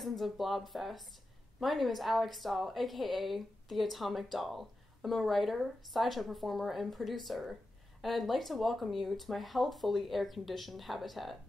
citizens of Blobfest. My name is Alex Doll, aka The Atomic Doll. I'm a writer, sideshow performer, and producer, and I'd like to welcome you to my healthfully air conditioned habitat.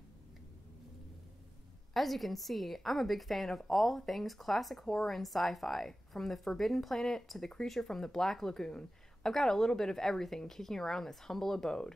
As you can see, I'm a big fan of all things classic horror and sci fi, from the Forbidden Planet to the creature from the Black Lagoon. I've got a little bit of everything kicking around this humble abode.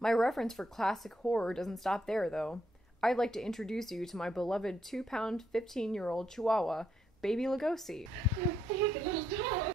My reference for classic horror doesn't stop there, though. I'd like to introduce you to my beloved 2 pound, 15 year old Chihuahua, Baby Lugosi.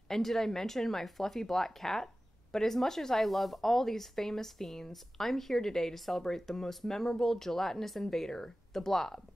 And did I mention my fluffy black cat? But as much as I love all these famous fiends, I'm here today to celebrate the most memorable gelatinous invader, the Blob.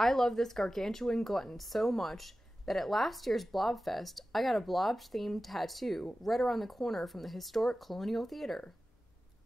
I love this gargantuan glutton so much that at last year's Blobfest, I got a blob themed tattoo right around the corner from the historic Colonial Theater.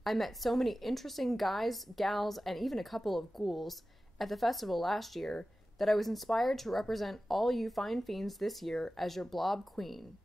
I met so many interesting guys, gals, and even a couple of ghouls at the festival last year that I was inspired to represent all you fine fiends this year as your blob queen.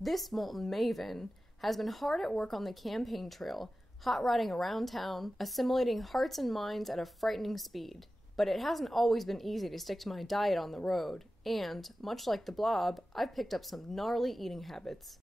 This molten maven has been hard at work on the campaign trail, hot rodding around town, assimilating hearts and minds at a frightening speed. But it hasn't always been easy to stick to my diet on the road, and, much like the blob, I've picked up some gnarly eating habits.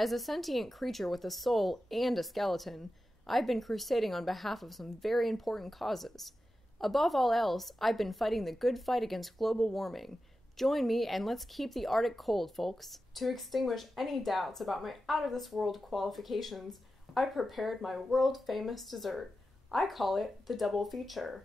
As a sentient creature with a soul and a skeleton, I've been crusading on behalf of some very important causes. Above all else, I've been fighting the good fight against global warming, Join me and let's keep the Arctic cold, folks. To extinguish any doubts about my out of this world qualifications, I prepared my world famous dessert. I call it the double feature.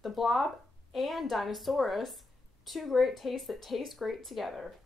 The blob and Dinosaurus, two great tastes that taste great together.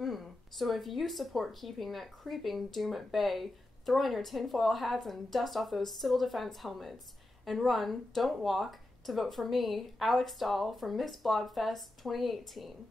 Mmm. So if you support keeping that creeping doom at bay, throw on your tinfoil hats and dust off those civil defense helmets. And run, don't walk, to vote for me, Alex Doll, for Miss Blobfest 2018.